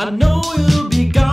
I know you'll be gone.